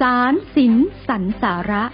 สารศิลสันสาระ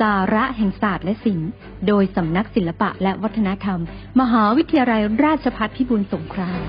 สาระแห่งศาสตร์และศิลป์ โดยสำนักศิลปะและวัฒนธรรม มหาวิทยาลัยราชภัฏพิบูลสงคราม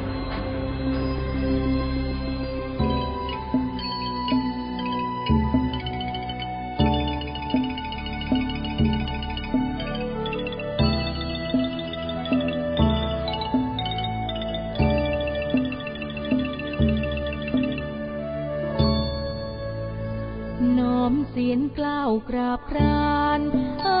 กราบครานเอ้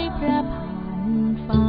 ยพระผ่านฟ้า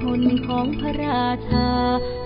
คนของพระราชา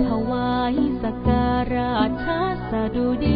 ถวายสักการะชาสดุดี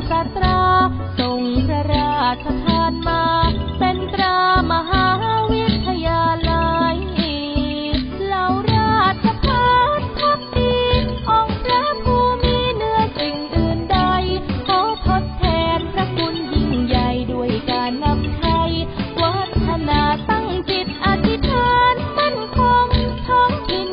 กษณ์กษัตราทรงพระราช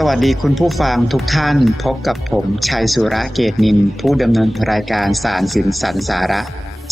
สวัสดีคุณผู้ฟังทุกท่าน พบกับผมชัยสุระเกตนิน ผู้ดำเนินรายการสารสินสรรสาระ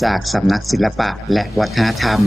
จากสำนักศิลปะและวัฒนธรรม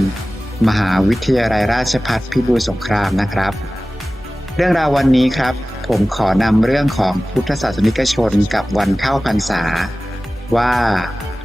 มหาวิทยาลัยราชภัฏพิบูลสงครามนะครับ เรื่องราววันนี้ครับ ผมขอนำเรื่องของพุทธศาสนิกชนกับวันเข้าพรรษา ว่า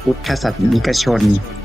พุทธศาสนิกชน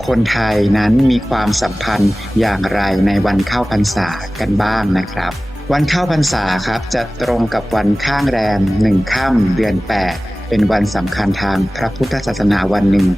คนไทยนั้นมีความสัมพันธ์อย่างไรในวันเข้าพรรษากันบ้างนะครับ วันเข้าพรรษาครับจะตรงกับวันข้างแรมหนึ่งค่ำเดือน 8 เป็นวันสำคัญทางพระพุทธศาสนาวันหนึ่ง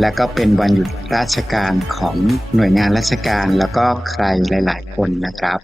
และก็เป็นวันหยุดราชการของหน่วยงานราชการแล้วก็ใครหลาย ๆ คนนะครับ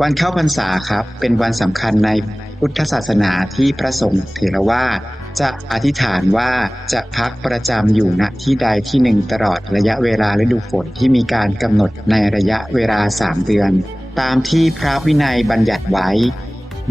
วันเข้าพรรษาครับเป็นวันสำคัญในพุทธศาสนาที่พระสงฆ์เถรวาทจะอธิษฐานว่าจะพักประจำอยู่ณที่ใดที่หนึ่งตลอดระยะเวลาฤดูฝนที่มีการกำหนดในระยะเวลา 3 เดือน ตามที่พระวินัยบัญญัติไว้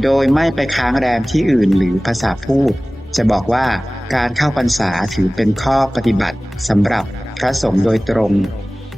โดยไม่ไปค้างแรมที่อื่นหรือภาษาพูด จะบอกว่าการเข้าพรรษาถือเป็นข้อปฏิบัติสำหรับพระสงฆ์โดยตรง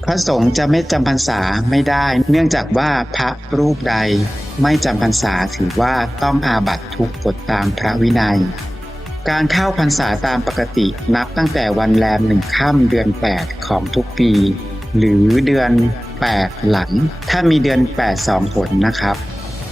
พระสงฆ์จะไม่จำพรรษาไม่ได้ เนื่องจากว่าพระรูปใดไม่จำพรรษาถือว่าต้องอาบัตทุกกฎตามพระวินัย การเข้าพรรษาตามปกตินับตั้งแต่วันแรมหนึ่งค่ำเดือน 8 ของทุกปี หรือเดือน 8 หลัง ถ้ามีเดือน 8 2ผลนะครับ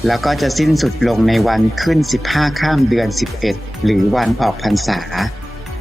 แล้วก็จะสิ้นสุดลงในวันขึ้น 15 ข้ามเดือน 11 หรือวันออกพรรษา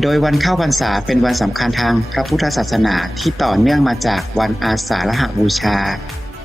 โดยวันเข้าพรรษาเป็นวันสำคัญทางพระพุทธศาสนาที่ต่อเนื่องมาจากวันอาสาฬหบูชา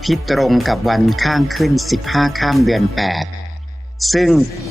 ที่ตรงกับวันข้างขึ้น 15 ข้ามเดือน 8 ซึ่ง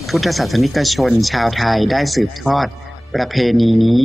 พุทธศาสนิกชนชาวไทยได้สืบทอดประเพณีนี้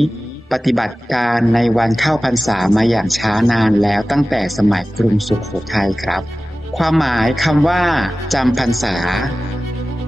ปฏิบัติการในวันเข้าพรรษามาอย่างช้านานแล้วตั้งแต่สมัยกรุงสุขโขทัยครับ ความหมายคำว่าจำพรรษา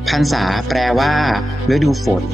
พรรษาแปลว่าฤดูฝน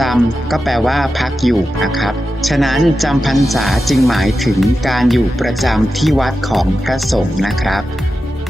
จำก็แปลว่าพักอยู่นะครับ ฉะนั้นจำพรรษาจึงหมายถึงการอยู่ประจำที่วัดของพระสงฆ์นะครับ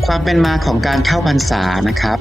ความเป็นมาของการเข้าพรรษานะครับ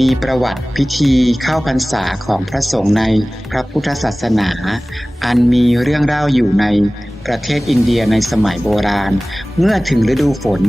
มีประวัติพิธีเข้าพรรษาของพระสงฆ์ในพระพุทธศาสนา อันมีเรื่องเล่าอยู่ในประเทศอินเดียในสมัยโบราณ เมื่อถึงฤดูฝน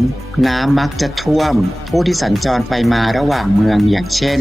น้ำมักจะท่วม ผู้ที่สัญจรไปมาระหว่างเมืองอย่างเช่น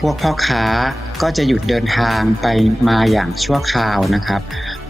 พวกพ่อค้าก็จะหยุดเดินทางไปมาอย่างชั่วคราวนะครับ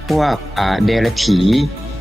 พวกเดรถี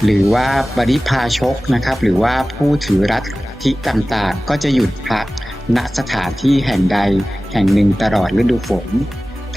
หรือว่าปริพาชกนะครับ หรือว่าผู้ถือรัฐที่ต่างๆ ก็จะหยุดพัก ณสถานที่แห่งใดแห่งหนึ่งตลอดฤดูฝน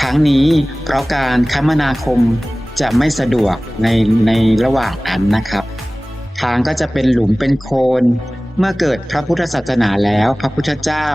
ทั้งนี้เพราะการคมนาคมจะไม่สะดวกในในระหว่างนั้นนะครับ ทางก็จะเป็นหลุมเป็นโคลนเมื่อเกิดพระพุทธศาสนาแล้วพระพุทธเจ้า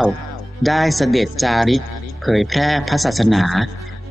ได้เสด็จจาริก เผยแพร่พระศาสนา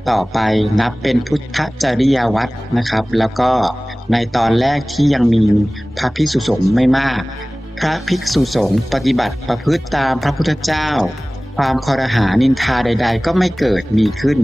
ต่อไปนับเป็นพุทธจริยวัตรนะครับ แล้วก็ในตอนแรกที่ยังมีพระภิกษุสงฆ์ไม่มาก พระภิกษุสงฆ์ปฏิบัติประพฤติตามพระพุทธเจ้า ความคอรหานินทาใด ๆ ก็ไม่เกิดมีขึ้น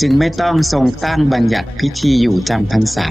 จึงไม่ต้องทรงตั้งบัญญัติพิธีอยู่จำพรรษา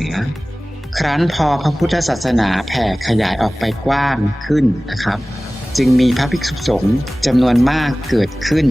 ครั้นพอพระพุทธศาสนาแผ่ขยายออกไปกว้างขึ้นนะครับ จึงมีพระภิกษุสงฆ์จำนวนมากเกิดขึ้น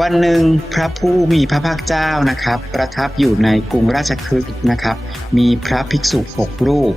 วันหนึ่งพระผู้มีพระภาคเจ้านะครับ ประทับอยู่ในกรุงราชคฤห์นะครับ มีพระภิกษุหกรูป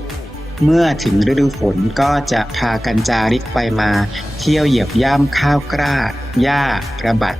เมื่อถึงฤดูฝนก็จะพากันจาริกไปมา เที่ยวเหยียบย่ำข้าวกล้าหญ้าระบัด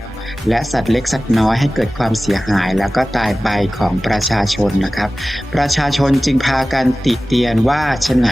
และสัตว์เล็กสัตว์น้อยให้เกิดความเสียหายแล้วก็ตายไปของประชาชนนะครับ ประชาชนจึงพากันติเตียนว่าชไหน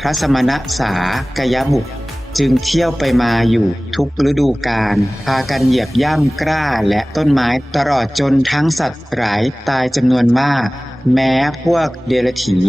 พระสมณะสากยบุตรจึงเที่ยวไปมาอยู่ทุกฤดูกาลพากันเหยียบย่ำกล้าและต้นไม้ตลอดจนทั้งสัตว์หลายตายจำนวนมาก แม้พวกเดรถี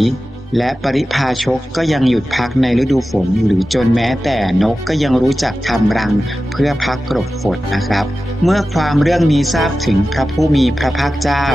และปริพาชกก็ยังหยุดพักในฤดูฝน หรือจนแม้แต่นกก็ยังรู้จักทำรังเพื่อพักกรบฝนนะครับ เมื่อความเรื่องนี้ทราบถึงพระผู้มีพระภาคเจ้า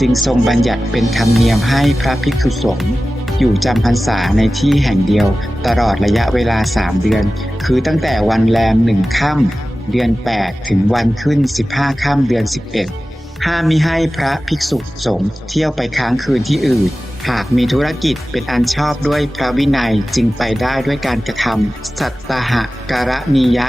จึงทรงบัญญัติเป็นธรรมเนียมให้พระภิกษุสงฆ์อยู่จำพรรษาในที่แห่งเดียว ตลอดระยะเวลา 3 เดือน คือตั้งแต่วันแรมหนึ่งค่ำเดือน 8 ถึงวันขึ้น 15ค่ำเดือน 11 ห้ามมิให้พระภิกษุสงฆ์เที่ยวไปค้างคืนที่อื่น หากมีธุรกิจเป็นอันชอบด้วยพระวินัยจึงไปได้ด้วยการกระทำสัตตหะการณียะ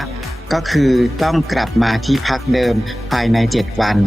ก็คือต้องกลับมาที่พักเดิมภายใน 7 วัน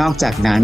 นอกจากนั้น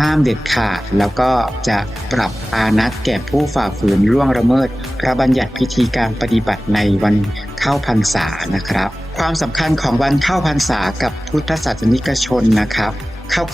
ห้ามเด็ดขาดแล้วก็จะปรับอานัตแก่ผู้ฝ่าฝืนล่วงละเมิด พระบัญญัติพิธีการปฏิบัติในวันเข้าพรรษานะครับ ความสำคัญของวันเข้าพรรษากับพุทธศาสนิกชนนะครับ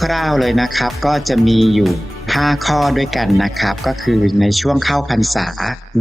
คร่าวๆเลยนะครับก็จะมีอยู่ 5 ข้อด้วยกันนะครับ ก็คือในช่วงเข้าพรรษา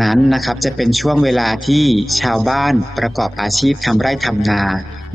นั้นนะครับ จะเป็นช่วงเวลาที่ชาวบ้านประกอบอาชีพทำไร่ทำนา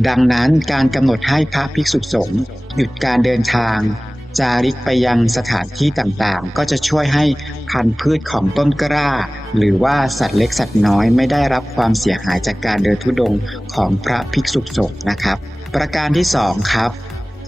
ดังนั้นการกำหนดให้พระภิกษุสงฆ์หยุดการเดินทาง จาริกไปยังสถานที่ต่างๆ ก็จะช่วยให้พันธุ์พืชของต้นกล้า หรือว่าสัตว์เล็กสัตว์น้อยไม่ได้รับความเสียหายจากการเดินทุดงของพระภิกษุสงฆ์นะครับ ประการที่ 2 ครับ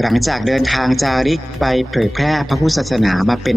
หลังจากเดินทางจาริกไปเผยแพร่พระพุทธศาสนามาเป็น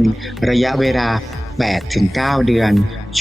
ระยะเวลา 8-9 เดือน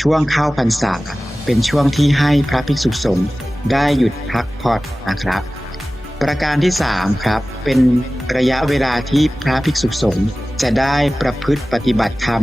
ช่วงเข้าพรรษาเป็นช่วงที่ให้พระภิกษุสงฆ์ได้หยุดพักผ่อนนะครับ ประการที่ 3 ครับ เป็นระยะเวลาที่พระภิกษุสงฆ์จะได้ประพฤติปฏิบัติธรรม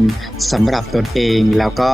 สำหรับตนเองแล้วก็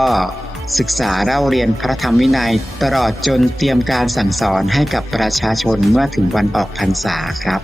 ศึกษาเล่าเรียนพระธรรมวินัยตลอดจนเตรียมการสั่งสอนให้กับประชาชนเมื่อถึงวันออกพรรษาครับ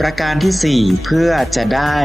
ประการที่ 4 เพื่อจะได้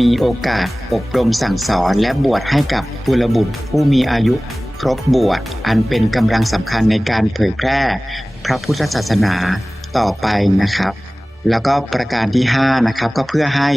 มีโอกาสอบรมสั่งสอนและบวชให้กับบุรบุตรผู้มีอายุครบบวชอันเป็นกำลังสำคัญในการเผยแพร่พระพุทธศาสนาต่อไปนะครับ แล้วก็ประการที่ 5 นะครับ ก็เพื่อให้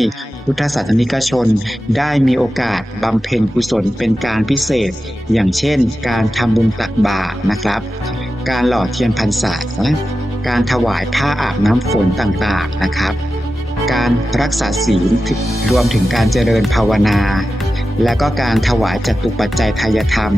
พุทธศาสนิกชนได้มีโอกาสบำเพ็ญกุศลเป็นการพิเศษ อย่างเช่น การทำบุญตักบาตรนะครับ การหล่อเทียนพรรษาการถวายผ้าอาบน้ำฝนต่างๆนะครับ การรักษาศีลรวมถึงการเจริญภาวนา และก็การถวายจตุปัจจัยทายธรรม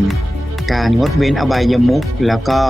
การงดเว้นอบายมุขแล้วก็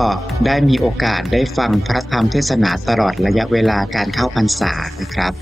ได้มีโอกาสได้ฟังพระธรรมเทศนาตลอดระยะเวลาการเข้าพรรษานะครับ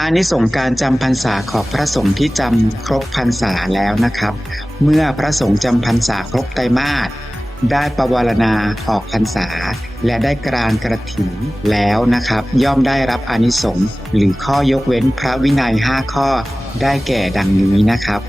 อานิสงส์การจำพรรษาของพระสงฆ์ที่จำครบพรรษาแล้วนะครับ เมื่อพระสงฆ์จำพรรษาครบไตรมาส ได้ประวารณาออกพรรษา และได้กรานกระถิ่นแล้วนะครับ ย่อมได้รับอนิสงส์หรือข้อยกเว้นพระวินัย 5 ข้อได้แก่ดังนี้นะครับ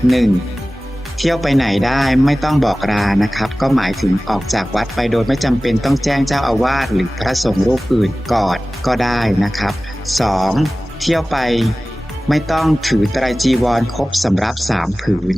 1. เที่ยวไปไหนได้ไม่ต้องบอกลานะครับ ก็หมายถึงออกจากวัดไปโดยไม่จำเป็นต้องแจ้งเจ้าอาวาสหรือพระสงฆ์รูปอื่นก่อนก็ได้นะครับ 2. เที่ยวไปไม่ต้องถือไตรจีวรครบสำรับสามผืน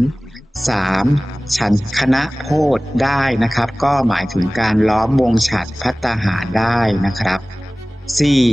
3. ฉันคณะโพธได้นะครับ ก็หมายถึงการล้อมวงฉัดพัตตาหารได้นะครับ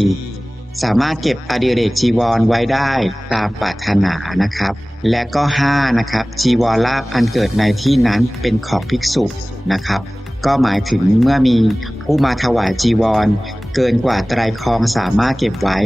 4. สามารถเก็บอดิเรกจีวรไว้ได้ตามปรารถนานะครับ และก็ 5. นะครับ จีวรลาภอันเกิดในที่นั้นเป็นของภิกษุนะครับก็หมายถึงเมื่อมีผู้มาถวายจีวร เกินกว่าไตรคองสามารถเก็บไว้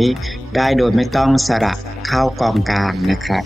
ได้โดยไม่ต้องสละเข้ากองกลางนะครับ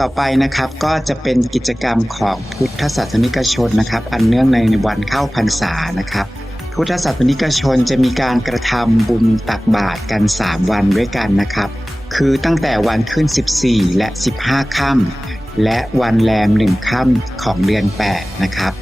ต่อไปนะครับก็จะเป็นกิจกรรมของพุทธศาสนิกชนนะครับ อันเนื่องในวันเข้าพรรษานะครับ พุทธศาสนิกชนจะมีการกระทำบุญตักบาตรกัน 3 วันด้วยกันนะครับ คือตั้งแต่วันขึ้น 14 และ 15 ค่ำและวันแรม1ค่ำของเดือน 8 นะครับ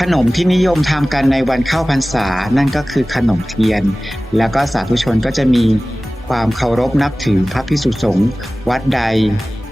ขนมที่นิยมทำกันในวันเข้าพรรษา นั่นก็คือขนมเทียน แล้วก็สาธุชนก็จะมีความเคารพนับถือพระพิสุสงฆ์วัดใด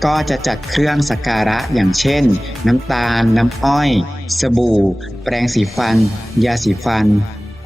ก็จะจัดเครื่องสักการะอย่างเช่น น้ำตาล น้ำอ้อย สบู่ แปรงสีฟัน ยาสีฟัน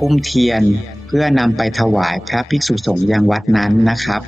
กุ้มเทียน เพื่อนำไปถวายพระภิกษุสงฆ์ยังวัดนั้นนะครับ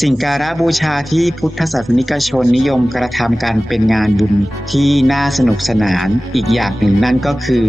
สิ่งการะบูชาที่พุทธศาสนิกชนนิยมกระทำกันเป็นงานบุญที่น่าสนุกสนานอีกอย่างหนึ่งนั่นก็คือ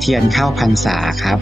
เทียนเข้าพรรษาครับ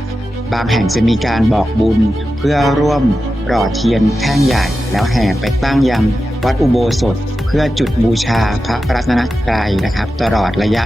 บางแห่งจะมีการบอกบุญเพื่อร่วมหล่อเทียนแท่งใหญ่แล้วแห่ไปตั้งยังวัดอุโบสถ เพื่อจุดบูชาพระรัตนตรัยนะครับ ตลอดระยะ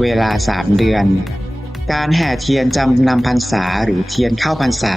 เวลา 3 เดือน การแห่เทียนจำนำพรรษาหรือเทียนเข้าพรรษา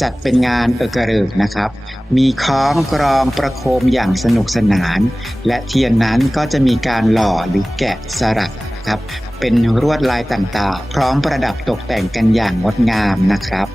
จัดเป็นงานเอกระเริกนะครับ มีคล้องกรองประโคมอย่างสนุกสนาน และเทียนนั้นก็จะมีการหล่อหรือแกะสลักครับเป็นรวดลายต่างๆ พร้อมประดับตกแต่งกันอย่างงดงามนะครับ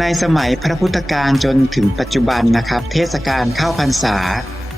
ในสมัยพระพุทธกาลจนถึงปัจจุบันนะครับ เทศกาลเข้าพรรษา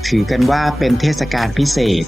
ถือกันว่าเป็นเทศกาลพิเศษ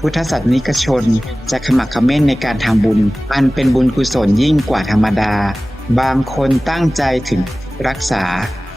พุทธศาสนิกชนจะขมักเขม้นในการทำบุญ อันเป็นบุญกุศลยิ่งกว่าธรรมดา บางคนตั้งใจถึงรักษา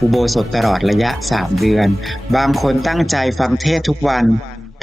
อุโบสถตลอดระยะ 3 เดือน บางคนตั้งใจฟังเทศทุกวัน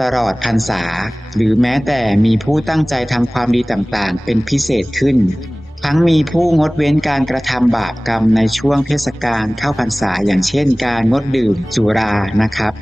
ตลอดพรรษา หรือแม้แต่มีผู้ตั้งใจทำความดีต่างๆ เป็นพิเศษขึ้น ทั้งมีผู้งดเว้นการกระทำบาปกรรมในช่วงเทศกาลเข้าพรรษาอย่างเช่นการงดดื่มสุรานะครับ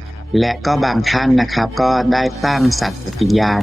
และก็บางท่านนะครับก็ได้ตั้งสัตย์ปฏิญาณ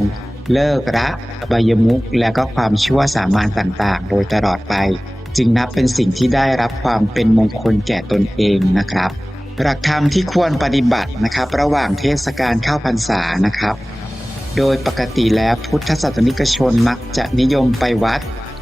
เลิกละบายมุขและก็ความชั่วสามานต่างๆ โดยตลอดไป จึงนับเป็นสิ่งที่ได้รับความเป็นมงคลแก่ตนเองนะครับ หลักธรรมที่ควรปฏิบัตินะครับ ระหว่างเทศกาลเข้าพรรษานะครับ โดยปกติแล้วพุทธศาสนิกชนมักจะนิยมไปวัด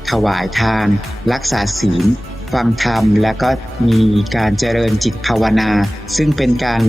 ถวายทาน รักษาศีลฟังธรรมและก็มีการเจริญจิตภาวนา ซึ่งเป็นการ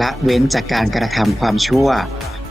ละเว้นจากการกระทำความชั่ว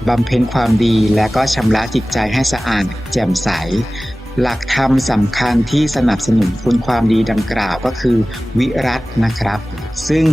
บำเพ็ญความดีและก็ชำระจิตใจให้สะอาดแจ่มใส หลักธรรมสำคัญที่สนับสนุนคุณความดีดังกล่าวก็คือวิรัตนะครับ ซึ่ง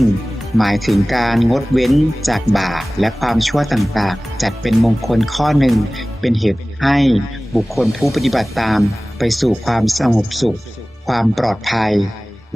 หมายถึงการงดเว้นจากบาปและความชั่วต่างๆ จัดเป็นมงคลข้อหนึ่ง เป็นเหตุให้บุคคลผู้ปฏิบัติตามไปสู่ความสงบสุข ความปลอดภัย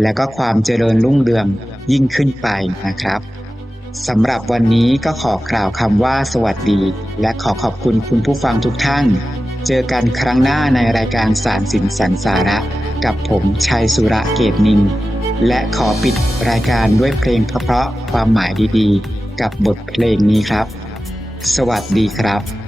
และก็ความเจริญรุ่งเรืองยิ่งขึ้นไปนะครับ สำหรับวันนี้ก็ขอกล่าวคำว่าสวัสดี และขอขอบคุณคุณผู้ฟังทุกท่าน เจอกันครั้งหน้าในรายการสารสินสรรสาระ กับผมชัยสุระเกตนิน และขอปิดรายการด้วยเพลงเพราะๆความหมายดีๆ กับบทเพลงนี้ครับ สวัสดีครับ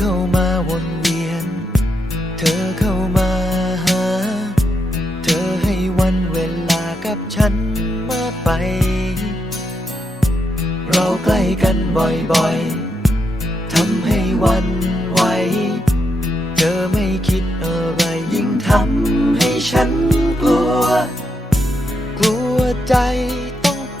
ต้องป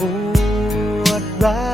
วดร้า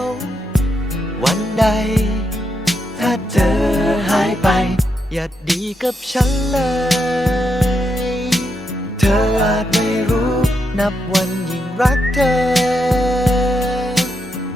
ววันใด ถ้าเธอหายไป อย่าดีกับฉันเลย เธออาจไม่รู้นับวันยิ่งรักเธอ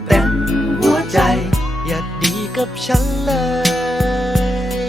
เต็มหัวใจ อย่าดีกับฉันเลย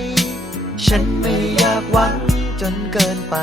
ฉันไม่อยากหวังจนเกินไป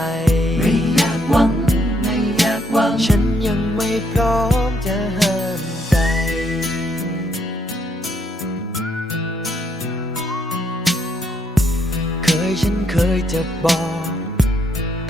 จะบอก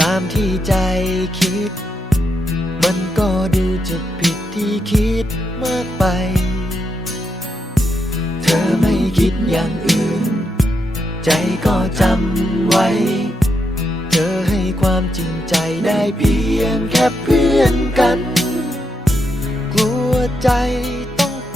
ตามที่ใจคิด มันก็ดูจะผิดที่คิดมากไป เธอไม่คิดอย่างอื่น ใจก็จำไว้ เธอให้ความจริงใจได้เพียงแค่เพื่อนกัน กลัวใจต้องป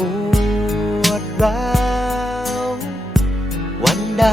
วดร้าววันใด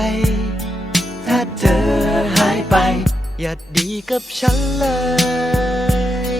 อย่าดีกับฉันเลย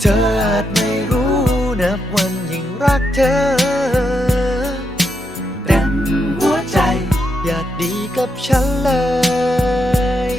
เธออาจไม่รู้นับวันยิ่งรักเธอเต็มหัวใจ อย่าดีกับฉันเลย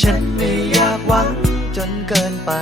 ฉันไม่อยากหวังจนเกินไป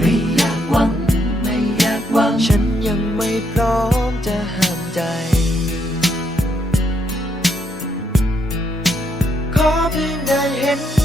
ไม่อยากหวัง ไม่อยากหวัง ฉันยังไม่พร้อมจะห้ามใจ ขอเพียงได้เห็น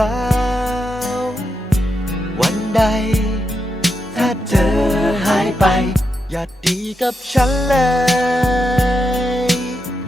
ร้าววันใด ถ้าเธอหายไป อย่าดีกับฉันเลย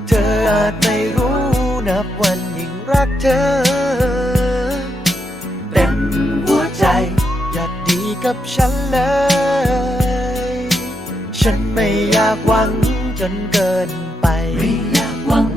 เธออาจไม่รู้นับวันยิ่งรักเธอ เต็มหัวใจ อย่าดีกับฉันเลย ฉันไม่อยากหวังจนเกินไปไม่อยากหวัง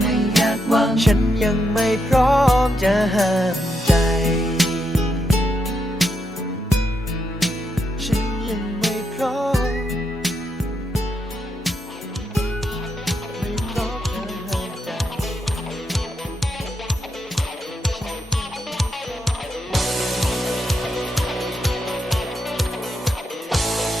ไม่อยากหวัง ฉันยังไม่พร้อมจะห้าม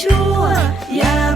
ชั่วอย่า